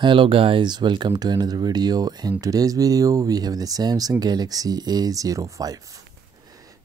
hello guys welcome to another video. In today's video we have the samsung galaxy a05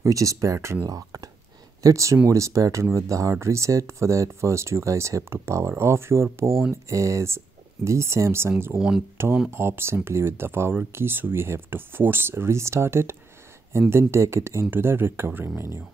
which is pattern locked. Let's remove this pattern with the hard reset. For that first you guys have to power off your phone as the samsung's won't turn off simply with the power key so we have to force restart it and then take it into the recovery menu.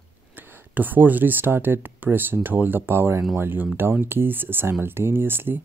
To force restart it press and hold the power and volume down keys simultaneously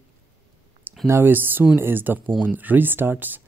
now as soon as the phone restarts,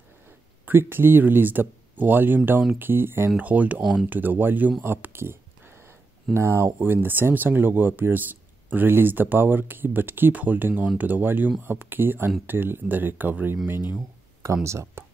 quickly release the volume down key and hold on to the volume up key. Now when the Samsung logo appears, release the power key but keep holding on to the volume up key until the recovery menu comes up.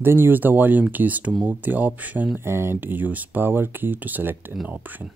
Then use the volume keys to move the option and use power key to select an option.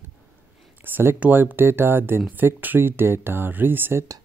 Select wipe data, then factory data reset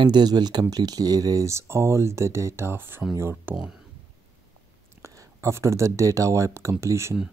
and this will completely erase all the data from your phone. After the data wipe completion,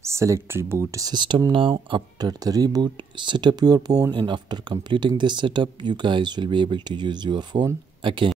select reboot system now. After the reboot, set up your phone and after completing this setup, you guys will be able to use your phone again.